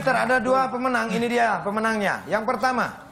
Twitter ada dua pemenang. Ini dia pemenangnya. Yang pertama,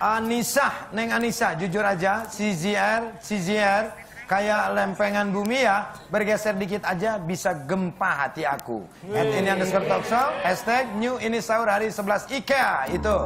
Anissa, Neng Anissa, jujur aja, CZR, CZR, kayak lempengan bumi ya, bergeser dikit aja bisa gempa hati aku. At ini underscore talk show, hashtag new ini sahur hari 11 IKEA, itu.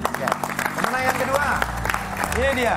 Oke. Pemenang yang kedua, ini dia,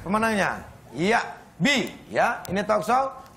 pemenangnya. Iya, B, ya, ini talk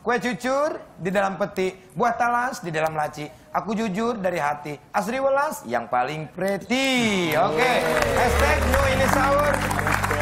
kue cucur di dalam peti, buah talas di dalam laci. Aku jujur dari hati, asri welas yang paling pretty. Oke, hashtag new ini sahur.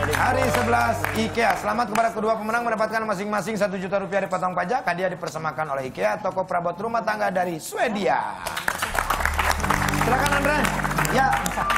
Hari 11 IKEA. Selamat kepada kedua pemenang mendapatkan masing-masing 1 juta rupiah dipotong pajak. Hadiah dipersemakan oleh IKEA, toko perabot rumah tangga dari Swedia. Silakan Andre. Ya,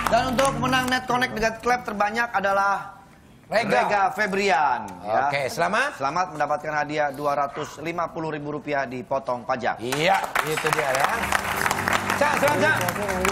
dan untuk menang Net Connect dengan klub terbanyak adalah Rega. Febrian. ya. Oke, selamat. Selamat mendapatkan hadiah Rp250.000 dipotong pajak. Iya, itu dia ya. Cak, Cak.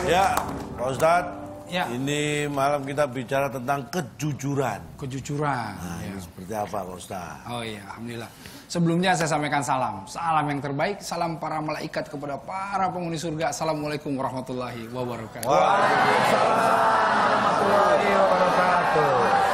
Ya, Pak Ustadz. Ya. Ini malam kita bicara tentang kejujuran. kejujuran. Nah, ini seperti apa Pak Ustadz? Oh iya, alhamdulillah. Sebelumnya saya sampaikan salam. Salam yang terbaik, salam para malaikat kepada para penghuni surga. Assalamualaikum warahmatullahi wabarakatuh. Warahmatullahi wabarakatuh.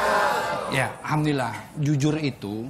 Ya, alhamdulillah. Jujur itu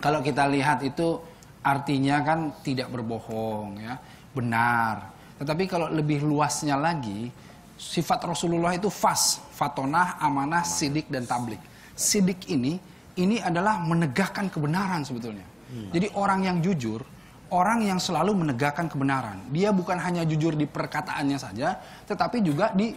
kalau kita lihat itu artinya kan tidak berbohong ya, benar. Tetapi kalau lebih luasnya lagi, sifat Rasulullah itu fas, fatonah, amanah, sidik dan tablik. Sidik ini ini adalah menegakkan kebenaran sebetulnya. Jadi orang yang jujur, orang yang selalu menegakkan kebenaran. Dia bukan hanya jujur di perkataannya saja, tetapi juga di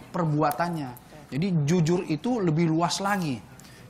perbuatannya. Jadi jujur itu lebih luas lagi.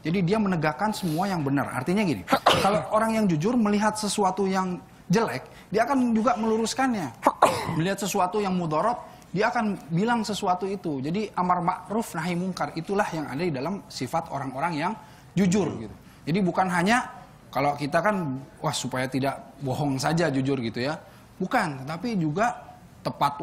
Jadi dia menegakkan semua yang benar. Artinya gini, kalau orang yang jujur melihat sesuatu yang jelek, dia akan juga meluruskannya. melihat sesuatu yang mudorot, dia akan bilang sesuatu itu. Jadi amar ma'ruf nahi mungkar itulah yang ada di dalam sifat orang-orang yang jujur gitu. Jadi bukan hanya kalau kita kan wah supaya tidak bohong saja jujur gitu ya. Bukan, tetapi juga tepat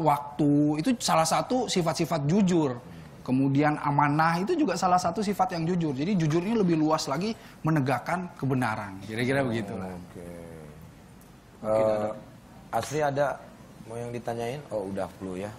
waktu. Itu salah satu sifat-sifat jujur. Kemudian amanah itu juga salah satu sifat yang jujur. Jadi jujur ini lebih luas lagi menegakkan kebenaran. Kira-kira begitu lah. Oke. Eh, asli ada mau yang ditanyain? Oh udah flu ya.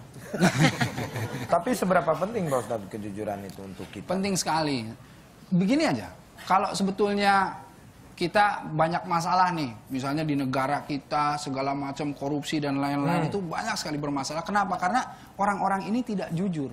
Tapi seberapa penting Pak Ustadz kejujuran itu untuk kita? Penting sekali. Begini aja, kalau sebetulnya kita banyak masalah nih, misalnya di negara kita segala macam korupsi dan lain-lain itu banyak sekali bermasalah. Kenapa? Karena orang-orang ini tidak jujur.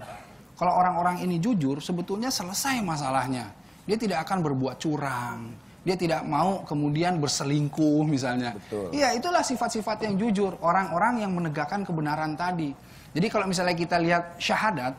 Kalau orang-orang ini jujur, sebetulnya selesai masalahnya. Dia tidak akan berbuat curang. Dia tidak mau kemudian berselingkuh misalnya. Betul. Iya, itulah sifat-sifat yang jujur. Orang-orang yang menegakkan kebenaran tadi. Jadi kalau misalnya kita lihat syahadat,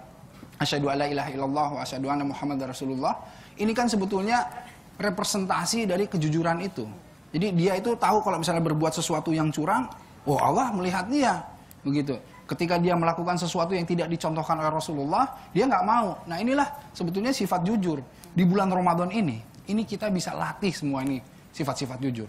asyhadu alla ilaha illallah wa asyhadu anna muhammad rasulullah, ini kan sebetulnya representasi dari kejujuran itu. Jadi dia itu tahu kalau misalnya berbuat sesuatu yang curang, oh Allah melihat dia. Begitu. Ketika dia melakukan sesuatu yang tidak dicontohkan oleh Rasulullah, dia nggak mau. Nah inilah sebetulnya sifat jujur. Di bulan Ramadan ini, ini kita bisa latih semua ini sifat-sifat jujur.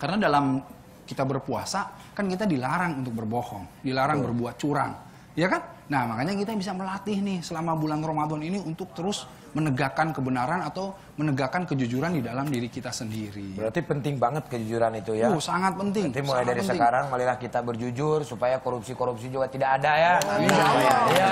Karena dalam kita berpuasa, kan kita dilarang untuk berbohong, dilarang berbuat curang. Ya kan? Nah, makanya kita bisa melatih nih selama bulan Ramadan ini untuk terus menegakkan kebenaran atau menegakkan kejujuran di dalam diri kita sendiri. Berarti penting banget kejujuran itu ya. Uh, sangat penting. Nanti mulai sangat dari penting. sekarang marilah kita berjujur supaya korupsi-korupsi juga tidak ada ya. Insya Allah. Ya.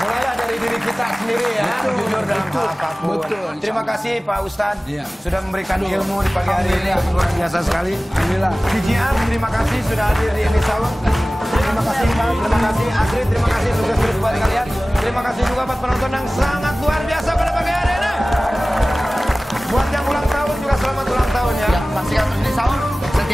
Mulailah dari diri kita sendiri ya. Jujur dalam hal apa pun. Betul, Terima kasih Pak Ustadz Iya. sudah memberikan ilmu di pagi hari ini luar biasa sekali. Alhamdulillah. DJR terima kasih sudah hadir di ini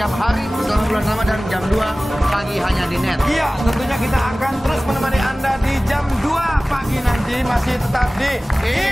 setiap hari selama bulan Ramadan jam 2 pagi hanya di net. Iya, tentunya kita akan terus menemani Anda di jam 2 pagi nanti masih tetap di Sahur.